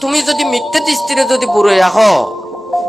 তুমি যদি মিথ্যে দৃষ্টিরে যদি বুড়ে আহ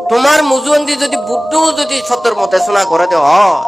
তোমার মুজুয়ান্দি যদি বুদ্ধ যদি সত্যের মতে শোনা করে দেওয়া হয়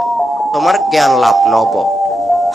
তোমার জ্ঞান লাভ নব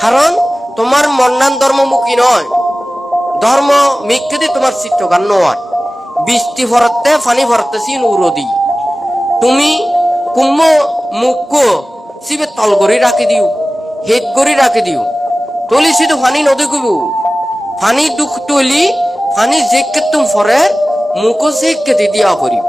কারণ তোমার মন্নান ধর্মমুখী নয় ধর্ম মিথ্যে তোমার চিত্রকার নয় বৃষ্টি ভরতে ফানি ভরতে সিন উরদি তুমি কুম্ভ মুখ সিবে তল করে রাখি দিও, হেদ করে রাখি দিও। তলি শুধু ফানি নদী কইব ফানি দুঃখ তলি ফানি জেকে তুম ফরে মুখ দি দিয়া করিব।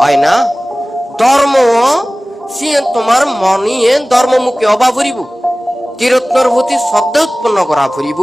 হয় না ধর্ম সিয়ে তোমার মনিয়ে ধর্মমুখী অবা ফুরিব তীরত্নর প্রতি শ্রদ্ধা উৎপন্ন করা ফুরিব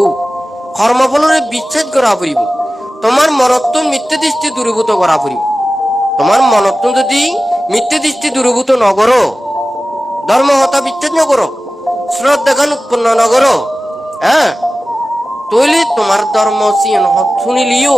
কর্মফলরে বিচ্ছেদ করা ফুরিব তোমার মনত্ব মিথ্যে দৃষ্টি দূরীভূত করা ফুরিব তোমার মনত্ব যদি মিথ্যে দৃষ্টি দূরীভূত নগর ধর্ম হতা বিচ্ছেদ নগর শ্রদ্ধাগান উৎপন্ন নগর হ্যাঁ? তৈলি তোমার ধর্ম সিন শুনিলিও